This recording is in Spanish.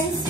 friends.